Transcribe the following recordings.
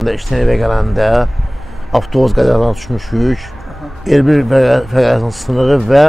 İşdən evə gələndə avtobus qəzadan düşmüşük. Elbir fəqəsin sınığı və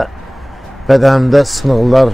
bədənimdə sınıqlar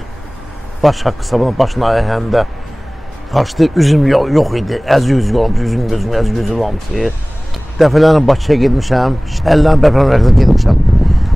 baş haqqı sabına başına ayağımda Taşdı üzüm yo yox idi. Əz yüz olmuş, üzüm gözüm əz yüz olmuş. Dəfələrlə Bakıya getmişəm, əllərin bərpa mərkəzinə getmişəm.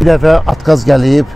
Bir dəfə Atqaz gəlib,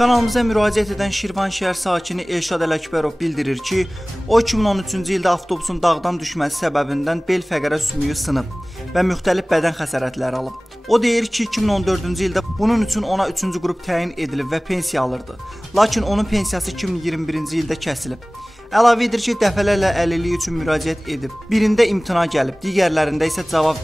Kanalımıza müraciət edən Şirvan şəhər sakini Elşad Ələkbərov bildirir ki, o 2013-cü ildə avtobusun dağdan düşməsi səbəbindən bel fəqərə sümüyü sınıb və müxtəlif bədən xəsarətləri alıb. O deyir ki, 2014-cü ildə bunun üçün ona 3-cü qrup təyin edilib və pensiya alırdı. Lakin onun pensiyası 2021-ci ildə kəsilib. Əlavə edir ki, dəfələrlə əlillik üçün müraciət edib. Birində imtina gəlib, digərlərində isə cavab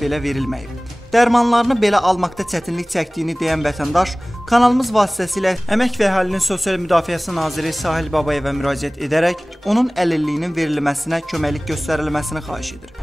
belə verilməyib. Dərmanlarını belə almaqda çətinlik çəkdiyini deyən vətəndaş kanalımız vasitəsilə Əmək və Əhalinin Sosial Müdafiəsi naziri Sahil Babayeva müraciət edərək onun əlilliyinin verilməsinə köməklik göstərilməsini xahiş edir.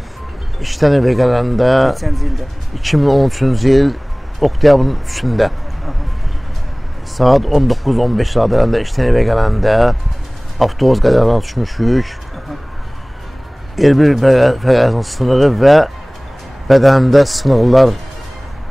İşdən evə gələndə Neçənci ildə? 2013-cü il oktyabrın 3-də saat 19-15 radələrində işdən evə gələndə avtobus qəzadan düşmüşük. Elbir fəqəsin sınığı və bədənimdə sınıqlar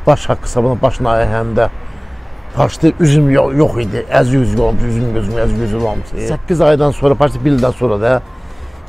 baş haqqı sabına başına ayağımda Paştı üzüm yo yox idi. Əz yüz olmuş, üzüm gözüm əz yüz olmuş. 8 aydan sonra, paştı 1 ildən sonra da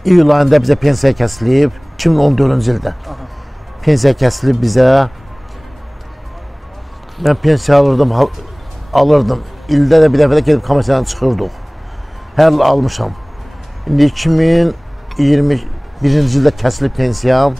iyul ayında bizə pensiya kəsilib 2014-cü ildə. Pensiya kəsilib bizə mən pensiya alırdım, alırdım. İldə də bir dəfə də gedib komissiyadan çıxırdıq. Hər il almışam. İndi 2021-ci ildə kəsilib pensiyam.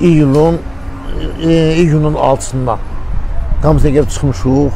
İyulun iyunun 6-sından Kamizə gəlib çıxmışıq.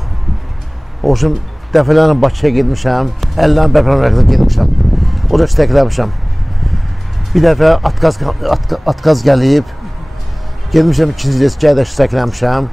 O üçün dəfələrlə Bakıya getmişəm. Əllərin bərpa mərkəzinə getmişəm. Orada istəkləmişəm. Bir dəfə Atqaz, Atqaz, Atqaz gəlib. Getmişəm ikinci dəstəyə istəkləmişəm.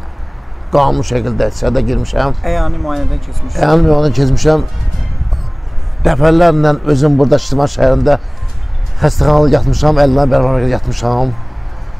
Qanun şəkildə içəridə girmişəm. Əyani müayinədən keçmiş. Əyalim yolunu keçmişəm. Dəfələrlə özüm burada Şirvan şəhərində xəstəxanada yatmışam, əllərin bərpa mərkəzində yatmışam.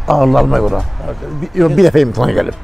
Ağrılarıma görə. Bir, bir dəfə imtihana gəlib.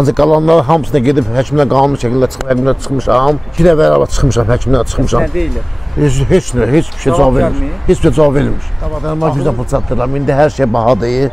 Ancaq qalanlar hamısına gedib həkimlə qanuni şəkildə çıxıb, həkimlə çıxmışam. İki dəfə əlavə çıxmışam, həkimlə çıxmışam. Nə deyilir? Heç, heç nə, heç bir şey Cavab cavab vermir. Heç bir cavab vermir. Adamlar bizdən pul çatdırıram. İndi hər şey bahadır.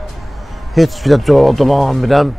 Heç bir də cavab dolanmıram.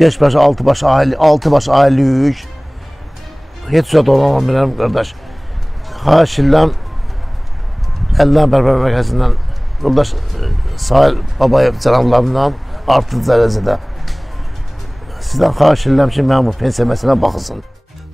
5 baş, 6 baş ailə, 6 baş ailəyik. Heç bir dolanmıram qardaş. Xahiş edirəm Əllərin Bərpa Mərkəzindən yoldaş e, Sahil Babayev cənablarından artıq dərəcədə sizdən xahiş edirəm ki, mənim bu pensiya məsələmə baxılsın.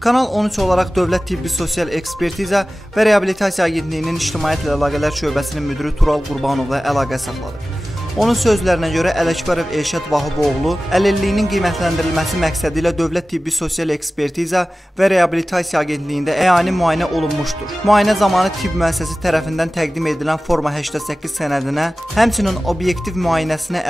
Kanal 13 olaraq Dövlət Tibbi Sosial Ekspertiza və Reabilitasiya Agentliyinin İctimaiyyətlə Əlaqələr şöbəsinin müdiri Tural Qurbanovla əlaqə saxladı. Onun sözlərinə görə Ələkbərov Elşad Vahiboğlu əlilliyinin qiymətləndirilməsi məqsədi ilə Dövlət Tibbi Sosial Ekspertiza və Reabilitasiya Agentliyində əyani müayinə olunmuşdur. Müayinə zamanı tibb müəssisəsi tərəfindən təqdim edilən forma 88 sənədinə, həmçinin obyektiv müayinəsinə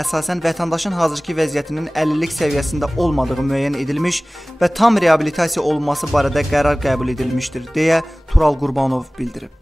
əsasən vətəndaşın hazırki vəziyyətinin əlillik səviyyəsində olmadığı müəyyən edilmiş və tam reabilitasiya olunması barədə qərar qəbul edilmişdir deyə Tural Qurbanov bildirib.